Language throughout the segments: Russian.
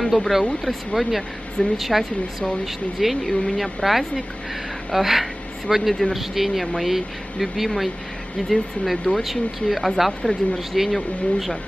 Всем доброе утро. Сегодня замечательный солнечный день, и у меня праздник. Э, сегодня день рождения моей любимой единственной доченьки, а завтра день рождения у мужа.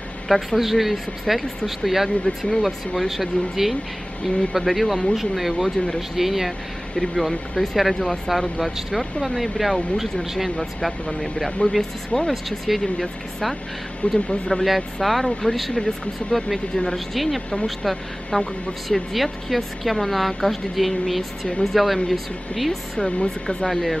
Так сложились обстоятельства, что я не дотянула всего лишь один день и не подарила мужу на его день рождения ребенка. То есть я родила Сару 24 ноября, у мужа день рождения 25 ноября. Мы вместе с Вовой сейчас едем в детский сад, будем поздравлять Сару. Мы решили в детском саду отметить день рождения, потому что там как бы все детки, с кем она каждый день вместе. Мы сделаем ей сюрприз, мы заказали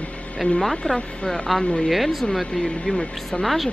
аниматоров, Анну и Эльзу, но это ее любимые персонажи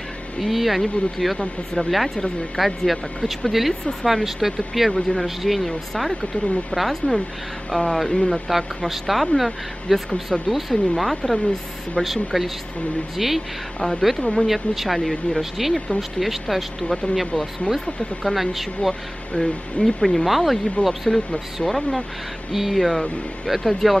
и они будут ее там поздравлять и развлекать деток. Хочу поделиться с вами, что это первый день рождения у Сары, который мы празднуем э, именно так масштабно в детском саду с аниматорами, с большим количеством людей. Э, до этого мы не отмечали ее дни рождения, потому что я считаю, что в этом не было смысла, так как она ничего э, не понимала, ей было абсолютно все равно. И э, это дело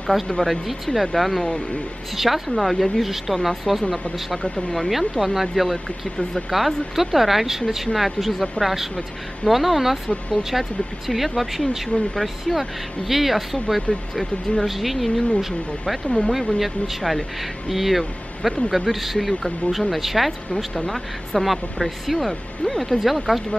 каждого родителя, да, но сейчас она, я вижу, что она осознанно подошла к этому моменту, она делает какие-то заказы. Кто-то раньше начинает уже запрашивать, но она у нас вот получается до пяти лет вообще ничего не просила, ей особо этот, этот день рождения не нужен был, поэтому мы его не отмечали. И в этом году решили как бы уже начать, потому что она сама попросила. Ну, это дело каждого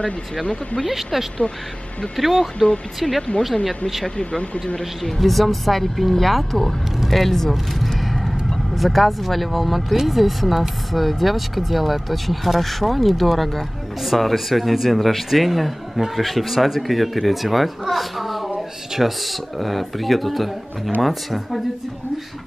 родителя. Но как бы я считаю, что до трех, до пяти лет можно не отмечать ребенку день рождения. Везем Саре пиньяту, Эльзу. Заказывали в Алматы. Здесь у нас э, девочка делает очень хорошо, недорого. Сары сегодня день рождения. Мы пришли в садик ее переодевать. Сейчас э, приедут анимация.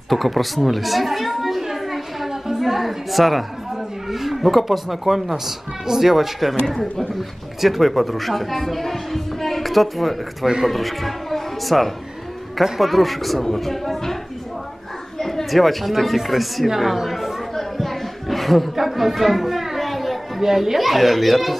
Только проснулись. Сара, ну-ка познакомь нас с девочками. Где твои подружки? Кто твои, подружки? Сара, как подружек зовут? Девочки Она такие красивые. Как вас зовут? Виолетта. Виолетта.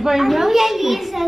Двойняшки?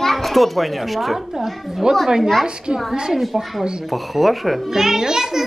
А кто двойняшки? Злата. Вот двойняшки. Еще не похожи. Похожи? Конечно.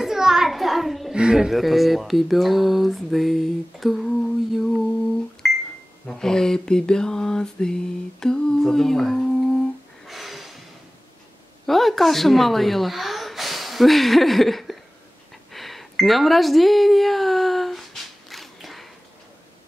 Happy birthday to you. Happy birthday to you. Ой, каши мало ела. Днем рождения!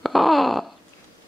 А,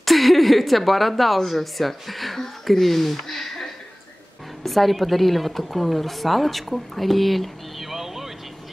ты, у тебя борода уже вся в креме. Саре подарили вот такую русалочку, Ариэль.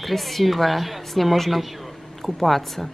Красивая, с ней можно купаться.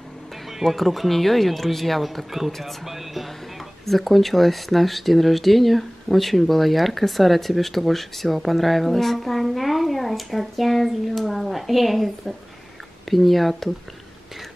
Вокруг нее ее друзья вот так крутятся. Закончилось наш день рождения. Очень было ярко. Сара, тебе что больше всего понравилось? Мне понравилось, как я разбивала эту. Пиньяту.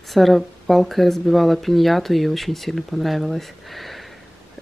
Сара палкой разбивала пиньяту, ей очень сильно понравилось.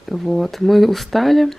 Вот. Мы устали.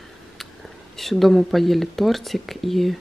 Еще дома поели тортик и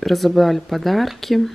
разобрали подарки.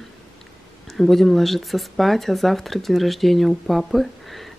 Будем ложиться спать, а завтра день рождения у папы.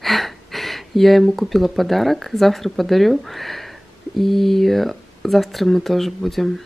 Я ему купила подарок, завтра подарю. И завтра мы тоже будем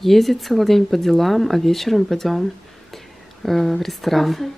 ездить целый день по делам, а вечером пойдем э, в ресторан. Кафе.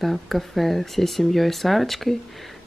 Да, в кафе всей семьей с Сарочкой,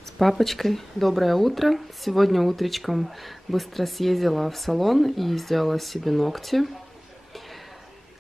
с папочкой. Доброе утро. Сегодня утречком быстро съездила в салон и сделала себе ногти.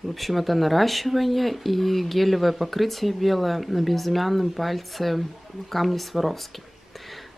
В общем, это наращивание и гелевое покрытие белое на безымянном пальце камни Сваровски.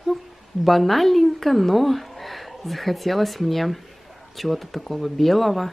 Ну, банальненько, но захотелось мне чего-то такого белого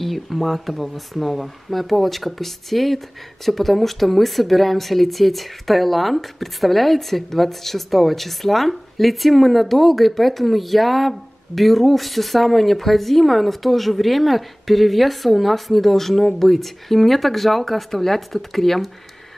и матового снова. Моя полочка пустеет. Все потому, что мы собираемся лететь в Таиланд. Представляете? 26 числа. Летим мы надолго, и поэтому я беру все самое необходимое, но в то же время перевеса у нас не должно быть. И мне так жалко оставлять этот крем,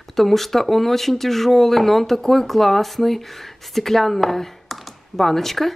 потому что он очень тяжелый, но он такой классный. Стеклянная баночка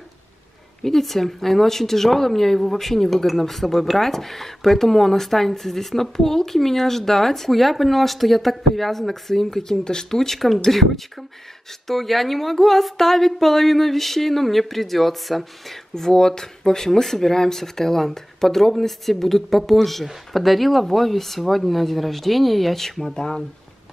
Видите? Оно очень тяжелое, мне его вообще невыгодно с собой брать, поэтому он останется здесь на полке меня ждать. Я поняла, что я так привязана к своим каким-то штучкам, дрючкам, что я не могу оставить половину вещей, но мне придется. Вот. В общем, мы собираемся в Таиланд. Подробности будут попозже. Подарила Вове сегодня на день рождения я чемодан.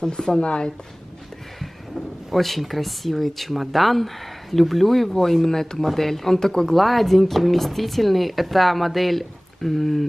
Samsonite. Очень красивый чемодан люблю его, именно эту модель. Он такой гладенький, вместительный. Это модель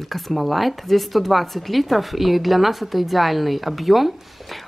Космолайт. Здесь 120 литров, и для нас это идеальный объем,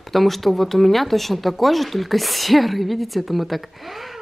потому что вот у меня точно такой же, только серый. Видите, это мы так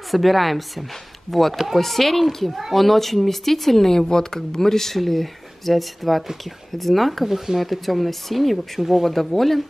собираемся. Вот, такой серенький. Он очень вместительный. Вот, как бы мы решили взять два таких одинаковых, но это темно-синий. В общем, Вова доволен.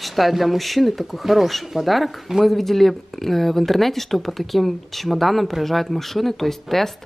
Считаю, для мужчины такой хороший подарок. Мы видели э, в интернете, что по таким чемоданам проезжают машины, то есть тест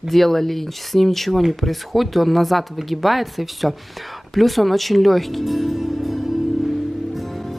делали, с ним ничего не происходит, он назад выгибается и все. Плюс он очень легкий.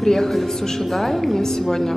Приехали в Сушидай, у меня сегодня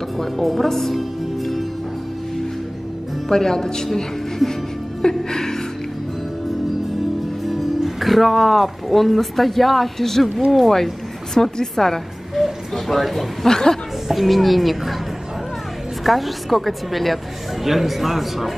такой образ порядочный. Краб, он настоящий, живой. Смотри, Сара. Именинник. Скажешь, сколько тебе лет? Я не знаю сам.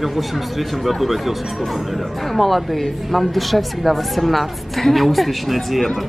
Я в 83 году родился, сколько мне лет? Мы молодые. Нам в душе всегда 18. У меня устричная диета.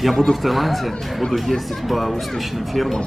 Я буду в Таиланде, буду ездить по устричным фермам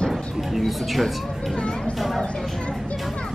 и изучать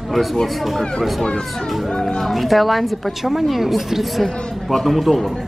производство, как производят э, В. Таиланде почем они, устрицы? По одному доллару.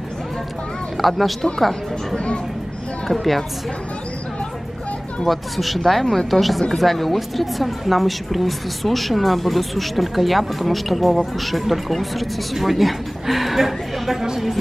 Одна штука? Капец. Вот, суши дай, мы тоже заказали устрицы. Нам еще принесли суши, но я буду суши только я, потому что Вова кушает только устрицы сегодня.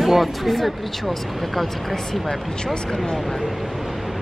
Вот. Смотри прическу, какая у тебя красивая прическа новая.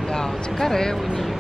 Да, у тебя каре у нее.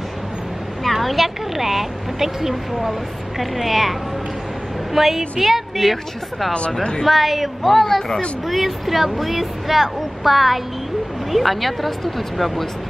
Да, у меня каре. Вот такие волосы, каре. Мои бедные... Легче стало, да? Мои волосы быстро-быстро упали. Быстро. Они отрастут у тебя быстро.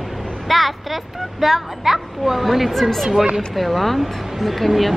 Да, отрастут до, до пола. Мы летим сегодня в Таиланд, наконец.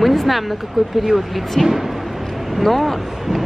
Мы не знаем, на какой период летим, но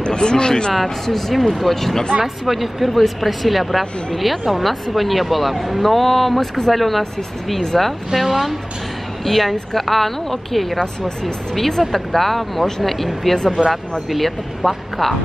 На всю думаю, жизнь. на всю зиму точно. На всю- Нас сегодня впервые спросили обратный билет, а у нас его не было. Но мы сказали, у нас есть виза в Таиланд. И они сказали, а, ну окей, раз у вас есть виза, тогда можно и без обратного билета пока.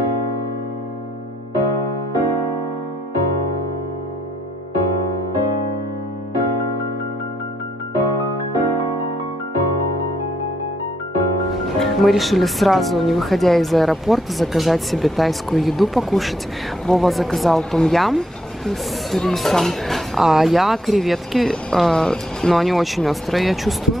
Мы решили сразу, не выходя из аэропорта, заказать себе тайскую еду покушать. Вова заказал том-ям с рисом, а я креветки, э, но они очень острые, я чувствую.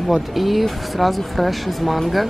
Вот, и фразу фреш из манго.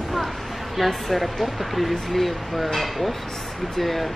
Нас с аэропорта привезли в офис, где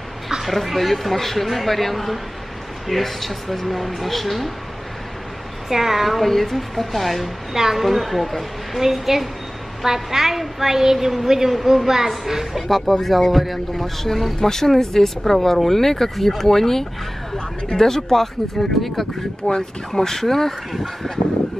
раздают машины в аренду. Мы сейчас возьмем машину и поедем в Паттайю, да, в Бангкока. мы здесь по Таю поедем, будем купаться. Папа взял в аренду машину. Машины здесь праворульные, как в Японии. И даже пахнет внутри, как в японских машинах.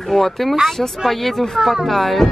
Вот, и мы сейчас поедем в Паттайю.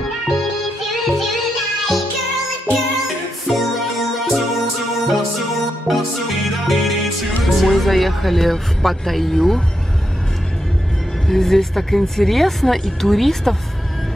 Мы заехали в Паттайю. Здесь так интересно, и туристов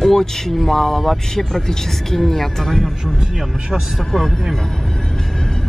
очень мало, вообще практически нет. Это район Джунтин, ну сейчас такое время.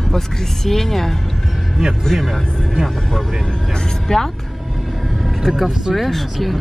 Воскресенье. Нет, время дня такое время дня. Спят. Какие-то кафешки.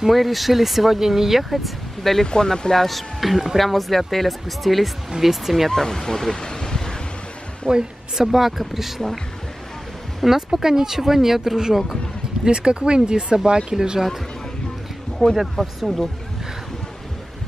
Мы решили сегодня не ехать далеко на пляж. Прямо возле отеля спустились 200 метров. Смотри. Ой, собака пришла. У нас пока ничего нет, дружок. Здесь как в Индии собаки лежат. Ходят повсюду.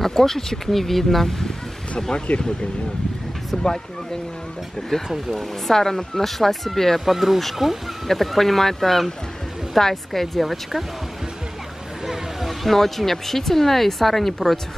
А кошечек не видно. Собаки их выгоняют. Собаки выгоняют, да. Капец он делал. Сара на- нашла себе подружку. Я так понимаю, это тайская девочка. Но очень общительная, и Сара не против.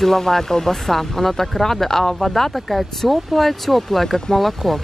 Деловая колбаса. Она так рада. А вода такая теплая-теплая, как молоко.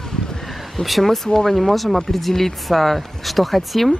В общем, мы с Вовой не можем определиться, что хотим.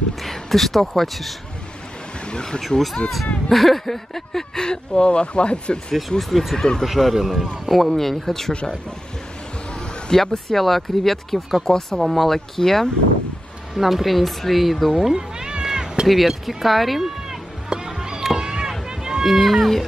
Ты что хочешь? Я хочу устриц. Вова, хватит. Здесь устрицы только жареные. Ой, не, не хочу жареную. Я бы съела креветки в кокосовом молоке. Нам принесли еду. Креветки карри. И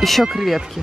еще креветки.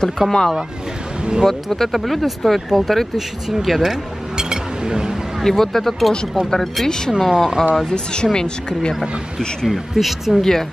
Только мало. Вот, вот это блюдо стоит полторы тысячи тенге, да? И вот это тоже полторы тысячи, но а, здесь еще меньше креветок. Тысяча тенге. Тысяча тенге.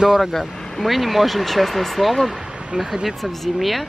Дорого. Мы не можем, честное слово, находиться в зиме,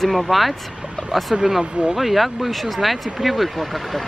зимовать, особенно Вова. Я бы еще, знаете, привыкла как-то.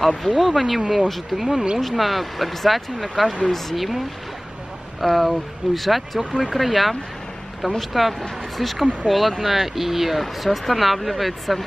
А Вова не может, ему нужно обязательно каждую зиму э, уезжать в теплые края, потому что слишком холодно и все останавливается.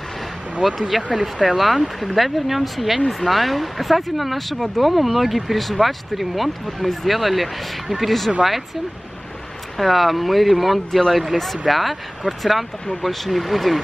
Вот уехали в Таиланд. Когда вернемся, я не знаю. Касательно нашего дома, многие переживают, что ремонт вот мы сделали. Не переживайте. Э, Мы ремонт делаем для себя. Квартирантов мы больше не будем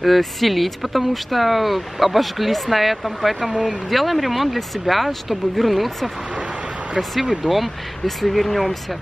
э, селить, потому что обожглись на этом. Поэтому делаем ремонт для себя, чтобы вернуться в красивый дом, если вернемся.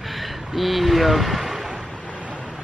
И э,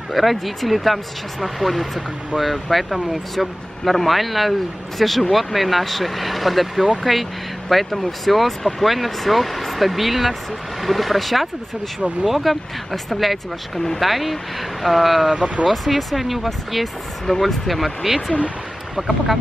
родители там сейчас находятся, как бы, поэтому все нормально, все животные наши под опекой, поэтому все спокойно, все стабильно. всё. Буду прощаться до следующего влога. Оставляйте ваши комментарии, э, вопросы, если они у вас есть, с удовольствием ответим. Пока-пока.